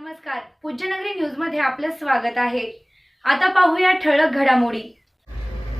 नमस्कार. पूज्यनगरी न्यूजमध्ये आपलं स्वागत आहे. आता पाहूया ठळक घडामोडी.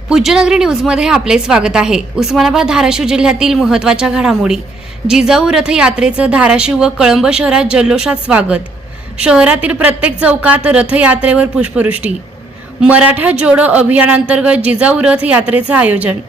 पूज्यनगरी न्यूजमध्ये आपले स्वागत आहे. उस्मानाबाद धाराशिव जिल्ह्यातील महत्त्वाच्या घडामोडी. जिजाऊ रथयात्रेचं धाराशिव व कळंब शहरात जल्लोषात स्वागत. शहरातील प्रत्येक चौकात रथयात्रेवर पुष्पवृष्टी. मराठा जोडो अभियानांतर्गत जिजाऊ रथ यात्रेचं आयोजन.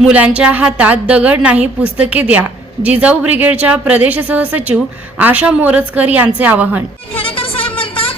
मुलांच्या हातात दगड नाही पुस्तके द्या. जिजाऊ ब्रिगेडच्या प्रदेश सहसचिव आशा मोरजकर यांचे आवाहन. खेडेकर साहेब म्हणतात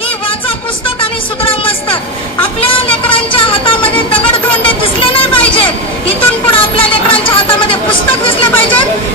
की वाचा पुस्तक आणि सुधरा मस्तक आपल्या लेकरांच्या हातामध्ये दगड धोंडे दिसले नाही पाहिजेत इथून पुढे आपल्या लेकरांच्या हातामध्ये पुस्तक दिसले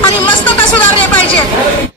आणि मस्तक सुधारले पाहिजेत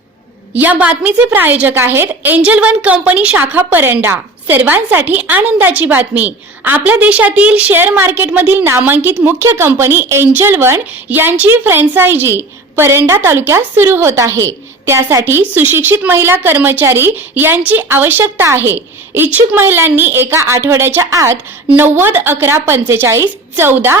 या बातमीचे प्रायोजक आहेत एंजल वन कंपनी शाखा परंडा. सर्वांसाठी आनंदाची बातमी. आपल्या देशातील शेअर मार्केटमधील नामांकित मुख्य कंपनी एंजल वन यांची फ्रँचायझी. परंडा तालुक्यात सुरू होत आहे. त्यासाठी सुशिक्षित महिला कर्मचारी यांची आवश्यकता आहे. इच्छुक महिलांनी एका आठवड्याच्या आत नव्वद अकरा पंचेचाळीस चौदा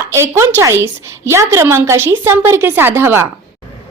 एकोणचाळीस या क्रमांकाशी संपर्क साधावा.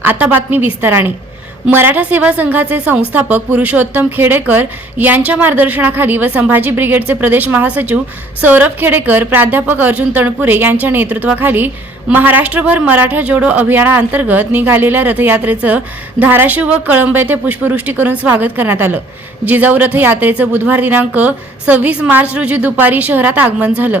आता बातमी विस्ताराने. मराठा सेवा संघाचे संस्थापक पुरुषोत्तम खेडेकर यांच्या मार्गदर्शनाखाली व संभाजी ब्रिगेडचे प्रदेश महासचिव सौरभ खेडेकर प्राध्यापक अर्जुन तणपुरे यांच्या नेतृत्वाखाली महाराष्ट्रभर मराठा जोडो अभियानाअंतर्गत निघालेल्या रथयात्रेचं धाराशिव व कळंब येथे पुष्पवृष्टी करून स्वागत करण्यात आलं. जिजाऊ रथयात्रेचं बुधवार दिनांक सव्वीस मार्च रोजी दुपारी शहरात आगमन झालं.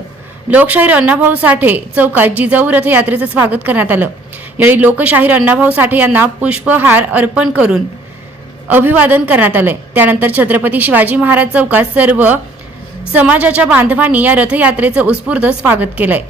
लोकशाहीर अण्णाभाऊ साठे चौकात जिजाऊ रथयात्रेचं स्वागत करण्यात आलं. यावेळी लोकशाहीर अण्णाभाऊ साठे यांना पुष्पहार अर्पण करून अभिवादन करण्यात आलंय. त्यानंतर छत्रपती शिवाजी महाराज चौकात सर्व समाजाच्या बांधवांनी या रथयात्रेचं उत्स्फूर्त स्वागत केलंय.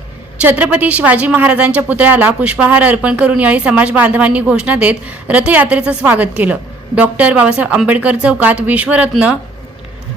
छत्रपती शिवाजी महाराजांच्या पुतळ्याला पुष्पहार अर्पण करून यावेळी समाज बांधवांनी घोषणा देत रथयात्रेचं स्वागत केलं. डॉक्टर बाबासाहेब आंबेडकर चौकात विश्वरत्न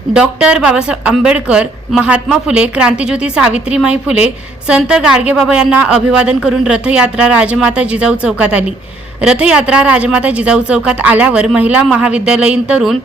डॉक्टर बाबासाहेब आंबेडकर महात्मा फुले क्रांतीज्योती सावित्रीमाई फुले संत गाडगेबाबा यांना अभिवादन करून रथयात्रा राजमाता जिजाऊ चौकात आली. रथयात्रा राजमाता जिजाऊ चौकात आल्यावर महिला महाविद्यालयीन तरुण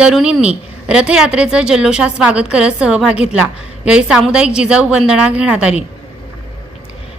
तरुणींनी रथयात्रेचं जल्लोषात स्वागत करत सहभाग घेतला. यावेळी सामुदायिक जिजाऊ वंदना घेण्यात आली.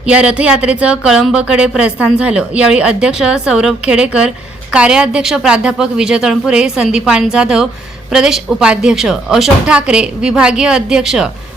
या रथयात्रेचं कळंबकडे प्रस्थान झालं. यावेळी अध्यक्ष सौरभ खेडेकर कार्याध्यक्ष प्राध्यापक विजय तणपुरे संदीपान जाधव प्रदेश उपाध्यक्ष अशोक ठाकरे विभागीय अध्यक्ष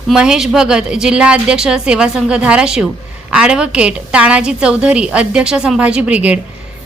महेश भगत जिल्हा अध्यक्ष सेवा संघ धाराशिव ॲडव्होकेट तानाजी चौधरी अध्यक्ष संभाजी ब्रिगेड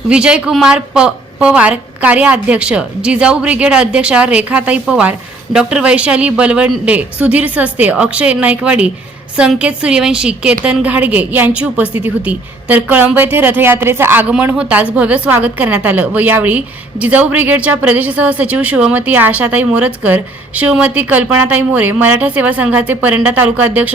विजयकुमार प पवार कार्याध्यक्ष जिजाऊ ब्रिगेड अध्यक्षा रेखाताई पवार डॉक्टर वैशाली बलवंडे सुधीर सस्ते अक्षय नायकवाडी संकेत सूर्यवंशी केतन घाडगे यांची उपस्थिती होती. तर कळंब येथे रथयात्रेचं आगमन होताच भव्य स्वागत करण्यात आलं व यावेळी जिजाऊ ब्रिगेडच्या प्रदेश सहसचिव शिवमती आशाताई मोरजकर शिवमती कल्पनाताई मोरे मराठा सेवा संघाचे परंडा तालुका अध्यक्ष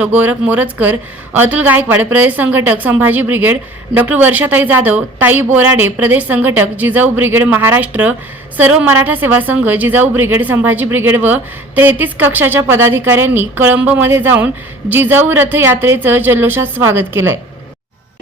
गोरख मोरजकर अतुल गायकवाड प्रदेश संघटक संभाजी ब्रिगेड डॉक्टर वर्षाताई जाधव ताई बोराडे प्रदेश संघटक जिजाऊ ब्रिगेड महाराष्ट्र सर्व मराठा सेवा संघ जिजाऊ ब्रिगेड संभाजी ब्रिगेड व तेहतीस कक्षाच्या पदाधिकाऱ्यांनी कळंबमध्ये जाऊन जिजाऊ रथयात्रेचं जल्लोषात स्वागत केलंय.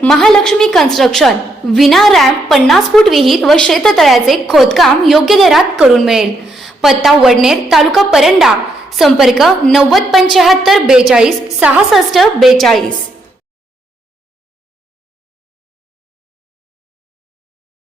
महालक्ष्मी कन्स्ट्रक्शन विना रॅम्प पन्नास फूट विहीर व शेततळ्याचे खोदकाम योग्य दरात करून मिळेल. पत्ता वडनेर तालुका परंडा. संपर्क नव्वद पंच्याहत्तर बेचाळीस सहासष्ट बेचाळीस.